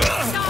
Stop.